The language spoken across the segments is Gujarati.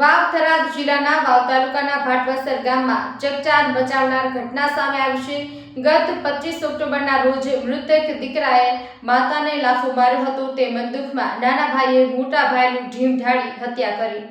વાવ થરાદ જિલ્લાના વાવ તાલુકાના ભાટવસર ગામમાં ચકચાર મચાવનાર ઘટના સામે આવી છે. ગત પચીસ ઓક્ટોબરના રોજ મૃતક દીકરાએ માતાને લાફો માર્યો હતો. તે બંદૂકમાં નાના ભાઈએ મોટા ભાઈનું ઢીમ ઢાળી હત્યા કરી.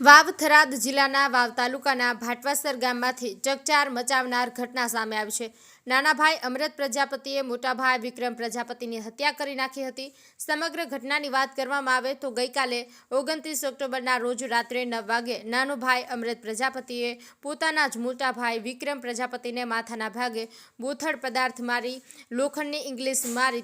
વાવ થરાદ જિલ્લાના વાવ તાલુકાના ભાટવાસર ગામમાંથી ચકચાર મચાવનાર ઘટના સામે આવી છે. નાના ભાઈ અમૃત પ્રજાપતિએ મોટા ભાઈ વિક્રમ પ્રજાપતિની હત્યા કરી નાખી હતી. સમગ્ર ઘટનાની વાત કરવામાં આવે તો ગઈકાલે ઓગણત્રીસ ઓક્ટોબરના રોજ રાત્રે નવ વાગે નાનો ભાઈ અમૃત પ્રજાપતિએ પોતાના જ મોટા ભાઈ વિક્રમ પ્રજાપતિને માથાના ભાગે બોથડ પદાર્થ મારી, લોખંડની ઇંગ્લિશ મારી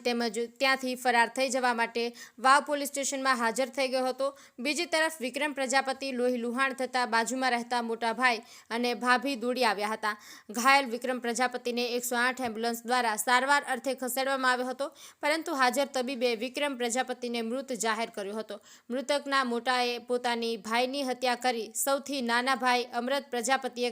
તેમજ ત્યાંથી ફરાર થઈ જવા માટે વાવ પોલીસ સ્ટેશનમાં હાજર થઈ ગયો હતો. બીજી તરફ વિક્રમ પ્રજાપતિ લોહી લુહાણ થતાં બાજુમાં રહેતા મોટા ભાઈ અને ભાભી દોડી આવ્યા હતા. ઘાયલ વિક્રમ પ્રજાપતિને એકસો આઠ એમ્બ્યુલન્સ દ્વારા સારવાર અર્થે ખસેડવામાં આવ્યો હતો, પરંતુ હાજર તબીબે વિક્રમ પ્રજાપતિને મૃત જાહેર કર્યો હતો. મૃતકના મોટાએ પોતાની ભાઈની હત્યા કરી સૌથી નાના ભાઈ અમૃત પ્રજાપતિએ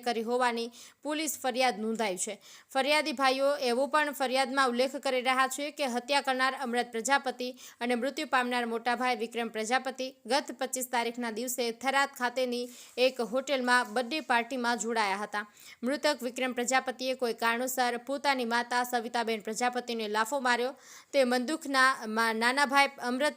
કરી હોવાની પોલીસ ફરિયાદ નોંધાઈ છે. ફરિયાદી ભાઈઓ એવો પણ ફરિયાદમાં ઉલ્લેખ કરી રહ્યા છે કે હત્યા કરનાર અમૃત પ્રજાપતિ અને મૃત્યુ પામનાર મોટાભાઈ વિક્રમ પ્રજાપતિ ગત પચીસ તારીખના દિવસે થરાદ ખાતેની એક હોટેલમાં બર્થડે પાર્ટીમાં જોડાયા હતા. મૃતક વિક્રમ પ્રજાપતિએ કોઈ કારણોસર પોતાની માતા સવિતાબેન પ્રજાપતિને લાફો માર્યો. તે બંદૂકના નાનાભાઈ નાના ભાઈ અમૃત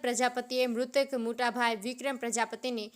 પ્રજાપતિએ મૃતક મોટા ભાઈ વિક્રમ પ્રજાપતિની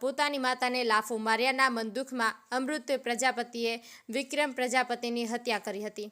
પોતાની માતાને લાફો માર્યાના બંદૂકમાં અમૃત પ્રજાપતિએ વિક્રમ પ્રજાપતિની હત્યા કરી હતી.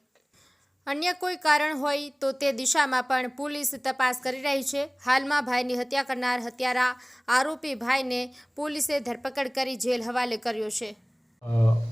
અન્ય કોઈ કારણ હોય તો તે દિશામાં પણ પોલીસ તપાસ કરી રહી છે. હાલમાં ભાઈની હત્યા કરનાર હત્યારા આરોપી ભાઈને પોલીસે ધરપકડ કરી જેલ હવાલે કર્યો છે.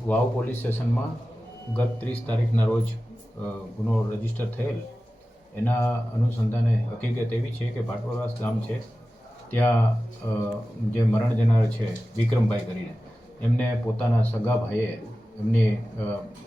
વાવ પોલીસ સ્ટેશનમાં ગત ત્રીસ તારીખના રોજ ગુનો રજિસ્ટર થયેલ. એના અનુસંધાને હકીકત એવી છે કે પાટોરાસ ગામ છે. ત્યાં જે મરણ જનાર છે વિક્રમભાઈ કરીને, એમને પોતાના સગા ભાઈએ એમની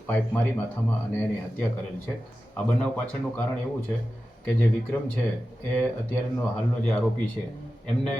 પાઇપ મારી માથામાં અને એની હત્યા કરેલ છે. આ બનાવ પાછળનું કારણ એવું છે કે જે વિક્રમ છે એ અત્યારેનો હાલનો જે આરોપી છે, એમને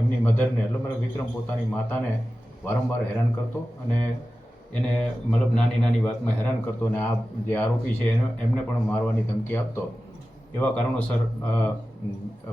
એમની મધરને, એટલે મતલબ વિક્રમ પોતાની માતાને વારંવાર હેરાન કરતો અને એને મતલબ નાની નાની વાતમાં હેરાન કરતો અને આ જે આરોપી છે એને, એમને પણ મારવાની ધમકી આપતો. એવા કારણોસર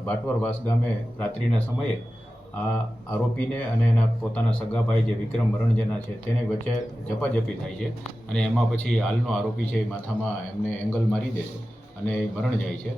બાટવરવાસ ગામે રાત્રિના સમયે આ આરોપીને અને એના પોતાના સગા ભાઈ જે વિક્રમ મરણજના છે, તેને વચ્ચે ઝપાઝપી થાય છે અને એમાં પછી હાલનો આરોપી છે એ માથામાં એમને એંગલ મારી દે છે અને મરણ જાય છે.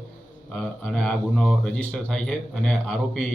અને આ ગુનો રજિસ્ટર થાય છે અને આરોપી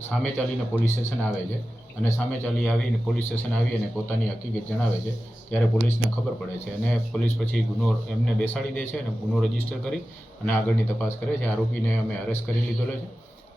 સામે ચાલીને પોલીસ સ્ટેશન આવે છે અને સામે ચાલી આવીને પોલીસ સ્ટેશન આવી અને પોતાની હકીકત જણાવે છે ત્યારે પોલીસને ખબર પડે છે અને પોલીસ પછી ગુનો એમને બેસાડી દે છે અને ગુનો રજિસ્ટર કરી અને આગળની તપાસ કરે છે. આરોપીને અમે અરેસ્ટ કરી લીધેલો છે.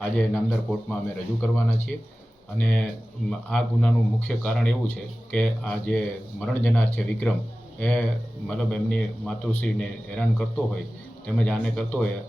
આજે નામદાર કોર્ટમાં અમે રજૂ કરવાના છીએ. અને આ ગુનાનું મુખ્ય કારણ એવું છે કે આ જે મરણ જનાર છે વિક્રમ, એ મતલબ એમની માતૃશ્રીને હેરાન કરતો હોય, તેમજ આને કરતો હોય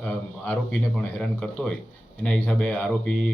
આરોપીને પણ હેરાન કરતો હોય. એના હિસાબે આરોપી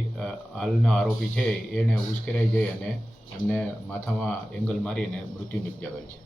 હાલના આરોપી છે, એને ઉશ્કેરાઈ જાય અને એમને માથામાં એંગલ મારીને મૃત્યુ નિપજાવેલ છે.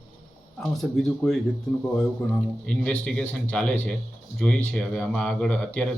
આમાં સાહેબ બીજું કોઈ વ્યક્તિનું કોઈ એવું કોઈ ઇન્વેસ્ટિગેશન ચાલે છે, જોઈ છે. હવે આમાં આગળ અત્યારે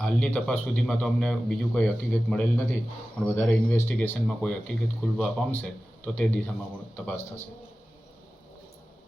હાલની તપાસ સુધીમાં તો અમને બીજું કોઈ હકીકત મળેલ નથી. પણ વધારે ઇન્વેસ્ટિગેશનમાં કોઈ હકીકત ખુલવા પામશે, તો તે દિશામાં પણ તપાસ થશે.